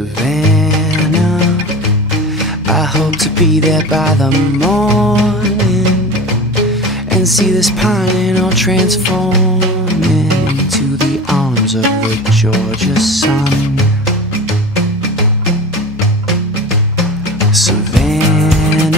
Savannah. I hope to be there by the morning and see this pining all transform into the arms of the Georgia sun. Savannah,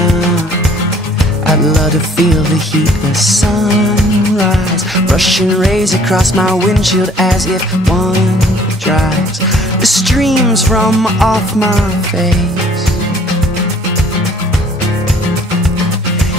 I'd love to feel the heat, the sunrise, rushing rays across my windshield as if one drives the streams from off my face.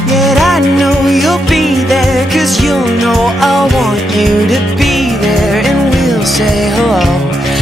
Yet I know you'll be there, cause you'll know I want you to be there, and we'll say hello.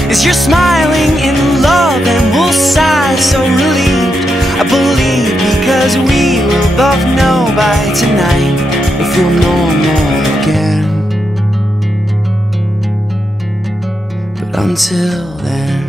As you're smiling in love, and we'll sigh so relieved. I believe because we will both know by tonight we'll feel normal again. But until then,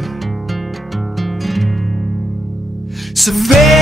Savannah,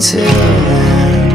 until then,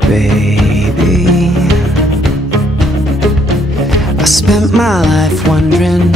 baby. I spent my life wondering,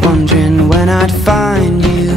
wondering when I'd find you.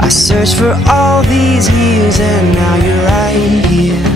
I searched for all these years and now you're right here.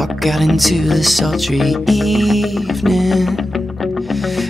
Walk out into the sultry evening.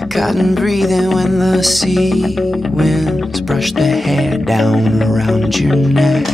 Cotton breathing when the sea winds brush the hair down around your neck.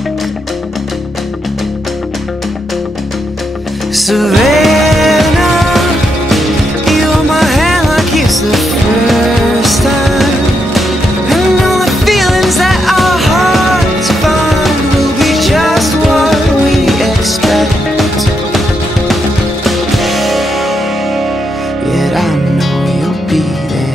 Savannah,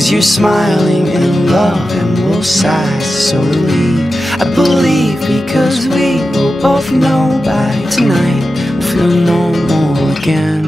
As you're smiling in love, and we'll sigh so relieved. I believe because we will both know by tonight we'll feel normal again.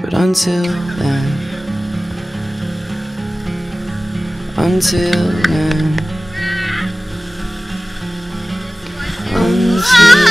But until then, until then, until.